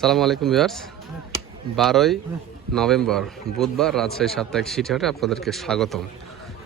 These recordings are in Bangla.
সালাম আলাইকুম ভিউয়ার্স। বারোই নভেম্বর বুধবার রাজশাহী সাপ্তাহিক সিটিহাটে আপনাদেরকে স্বাগতম।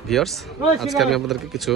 ভিউয়ার্স আজকে আমি আপনাদেরকে কিছু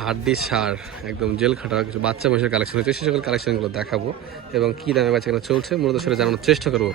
হাড্ডি সার একদম জেল খাটার কিছু বাচ্চা বয়সের কালেকশন হয়েছে সেই সকল কালেকশনগুলো দেখাবো এবং কী দামে বাচ্চা কেনা চলছে মূলত সেটা জানানোর চেষ্টা করব।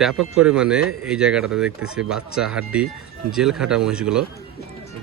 ব্যাপক পরিমাণে এই জায়গাটাতে দেখতেছি বাচ্চা হাড্ডি জেল খাটা মহিষগুলো।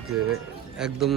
যে একদম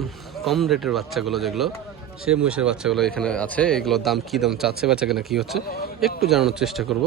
কম রেটের বাচ্চাগুলো যেগুলো সেই মহিষের বাচ্চাগুলো এখানে আছে। এগুলোর দাম কী দাম চাচ্ছে বাচ্চা কেনা কী হচ্ছে, একটু জানানোর চেষ্টা করব।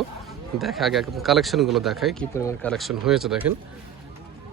দেখা, আগে কালেকশনগুলো দেখায় কী পরিমাণ কালেকশন হয়েছে দেখেন।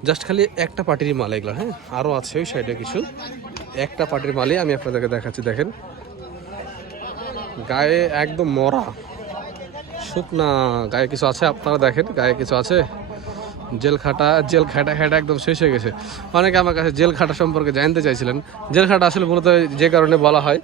জাস্ট খালি একটা পার্টির মাল এগুলো হ্যাঁ? আরও আছে ওই সাইডে কিছু। একটা পার্টির মালই আমি আপনাদেরকে দেখাচ্ছি, দেখেন। গায়ে একদম মরা। শুকনা গায়ে কিছু আছে আপনারা দেখেন, গায়ে কিছু আছে? জেল খাটা জেল খাটা খাটা একদম শেষ হয়ে গেছে। অনেকে আমার কাছে জেল খাটা সম্পর্কে জানতে চাইছিলেন। জেল খাটা আসলে মূলত যে কারণে বলা হয়,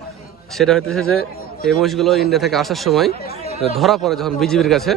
সেটা হইতেছে যে এই মহিষগুলো ইন্ডিয়া থেকে আসার সময় ধরা পড়ে যখন বিজিবির কাছে।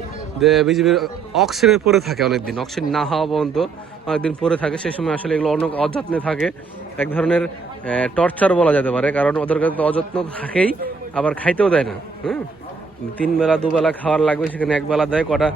বিজিবির অক্সিজেনে পড়ে থাকে অনেকদিন, অক্সিজেন না হওয়া পর্যন্ত অনেকদিন পরে থাকে। সেই সময় আসলে এগুলো অনেক অযত্নে থাকে। এক ধরনের টর্চার বলা যেতে পারে, কারণ ওদের কাছে তো অযত্ন থাকেই, আবার খাইতেও দেয় না, হুম? তিন বেলা দুবেলা খাওয়ার লাগবে, সেখানে এক বেলা দেয়, কটা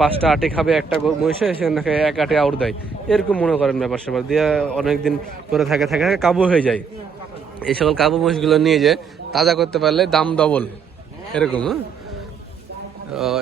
পাঁচটা আটে খাবে, একটা মহিষে, সেখানে এক আটে আউট দেয়। এরকম মনে করেন ব্যাপার স্যাপার, দিয়ে অনেকদিন করে থাকে থাকে থাকে, কাবু হয়ে যায়। এই সকল কাবু মহিষগুলো নিয়ে যে তাজা করতে পারলে দাম ডবল এরকম হ্যাঁ?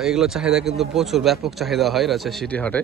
এগুলো চাহিদা কিন্তু প্রচুর, ব্যাপক চাহিদা হয় রাজশাহী সিটি হাটে।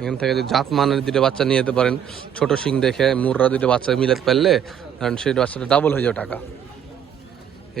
এখান থেকে যদি জাত মানের দুটো বাচ্চা নিয়ে যেতে পারেন, ছোট শিং দেখে মুররা দুটো বাচ্চা মিলাতে পারলে, কারণ সেই বাচ্চাটা ডাবল হয়ে যাবে টাকা।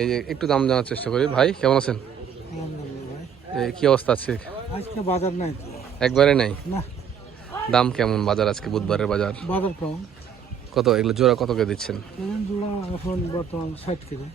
এই যে একটু দাম জানার চেষ্টা করি। ভাই কেমন আছেন? এই কি অবস্থা আছে আজকে বাজার নাই একবারে নাই? দাম কেমন বাজার আজকে বুধবারের বাজার? বাজার কম। কত এগুলো জোড়া কত করে দিচ্ছেন? এখন বর্তমান ষাট কেজি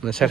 মানে ষাট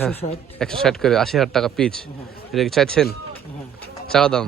একশো ষাট। করে আশি হাজার টাকা পিচ। হ্যাঁ। এটা কি চাইছেন? হ্যাঁ। চাওয়া দাম?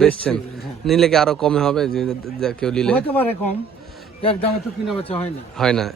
বেচছেন? হ্যাঁ। নিলে কি আরও কমে হবে? যে যে কেউ নিলে? হতে পারে কম। এক তো কিনা বাচ্চা হয় না। হয় না।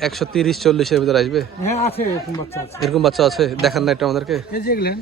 একশো তিরিশ চল্লিশের ভিতরে আসবে? হ্যাঁ আছে এরকম বাচ্চা আছে। এরকম বাচ্চা আছে? দেখান না একটু আমাদেরকে। এই যে এগুলেন।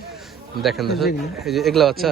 দেখেন না এই যে এগুলা বাচ্চা।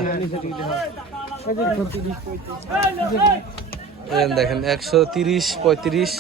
দেখেন একশো তিরিশ পঁয়ত্রিশ।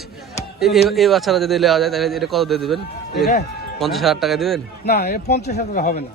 এই- বাচ্চাটা যদি নেওয়া যায় তাহলে এটা কত দিয়ে দেবেন? পঞ্চাশ হাজার টাকা দিবেন? না এ পঞ্চাশ হাজার হবে না।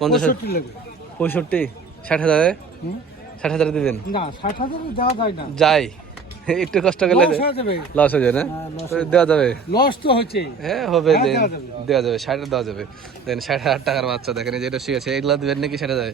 পঞ্চাশ পঁয়ষট্টি ষাট হাজারে? ষাট হাজারে দিবেন? না ষাট হাজার দেওয়া যায় না। একটু কষ্ট করলে লস হয়ে যাবে। যায় না? হ্যাঁ, দেওয়া যাবে? লস তো হচ্ছে হ্যাঁ হবে হ্যাঁ, দেন। দেওয়া যাবে। ষাট দেওয়া যাবে। দেন ষাট হাজার টাকার বাচ্চা দেখেন যেটা শুয়েছে এগুলো দেবেন এগুলা দিবেন নাকি সেটা যাবে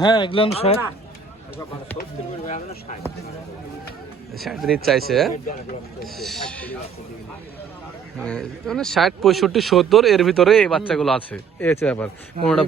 হ্যাঁ এগুলো ষাট ষাট দিতে চাইছে হ্যাঁ? মানে ষাট, পঁয়ষট্টি, সত্তর, এর ভিতরে এই বাচ্চাগুলো আছে। এই হচ্ছে ব্যাপার। কোনোটা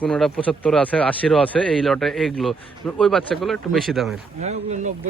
কোনোটা পঁচাত্তর আছে, আশিরও আছে, এই লটে এইগুলো মানে ওই বাচ্চাগুলো একটু বেশি দামের।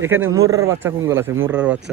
এখানে মুর্রার বাচ্চা কোনগুলো আছে? মুর্রার বাচ্চা?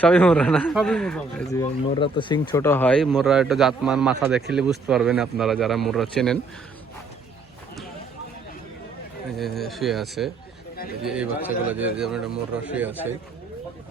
সবই। মুর্রা না? মোররা তো সিং ছোট হয়, মোররা একটু জাতমান, মাথা দেখলে বুঝতে পারবেন আপনারা যারা মোররা চেনেন। শুয়ে আছে এই যে এই বাচ্চাগুলো যে যেমন একটা মোররা শুয়ে আছে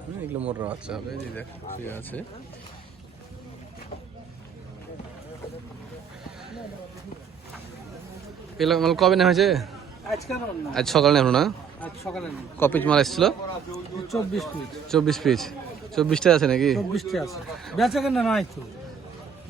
হুম, এগুলো মোররা বাচ্চা হবে যে দেখ শুয়ে আছে। এগুলো মাল কবে না হয়েছে? আজ সকালে নেব না? সকালে নেই মাল এসেছিল? চব্বিশ পিস। চব্বিশ পিস। চব্বিশটা আছে নাকি? চব্বিশটা আছে। বেচা কেনা নাই তো।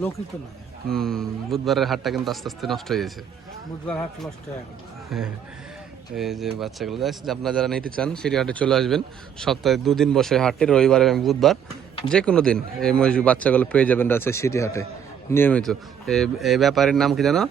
লোকই তো নাই। হুম বুধবারের হাটটা কিন্তু আস্তে আস্তে নষ্ট হয়ে গেছে। বুধবার হাট হ্যাঁ, এই যে বাচ্চাগুলো guys, আপনারা যারা নিতে চান সিটি হাটে চলে আসবেন। সপ্তাহে দুদিন বসে হাটে রবিবার এবং বুধবার। যে কোনো দিন এই মহিষ বাচ্চাগুলো পেয়ে যাবেন রাজশাহী সিটি হাটে নিয়মিত। এই- এই ব্যাপারের নাম কি জানো?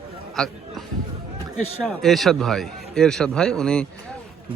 এরশাদ। ভাই। এরশাদ ভাই উনি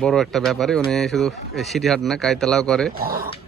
বড় একটা ব্যাপারে উনি শুধু সিটি হাট না কাইতলাও করে।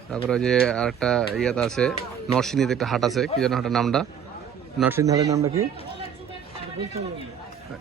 তারপরে ওই যে আরেকটা ইয়াতে আছে নরসিংদীতে একটা হাট আছে কি যেন হাটের নামটা? নরসিংদী হাটের নামটা কি?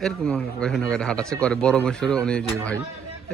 এরকম বিভিন্ন হাট আছে, করে বড় মহেশ্বরে, উনি যে ভাই,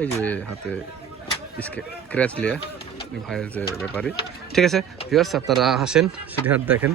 এই যে হাতে ক্র্যাচ লিয়া ভাইয়ের যে ব্যাপারই ঠিক আছে ভিউয়ার্স আপনারা আসেন সিটি হাট দেখেন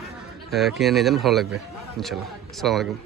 কিনে নিয়ে যান, ভালো লাগবে, ইনশাল্লাহ। আসসালামু আলাইকুম।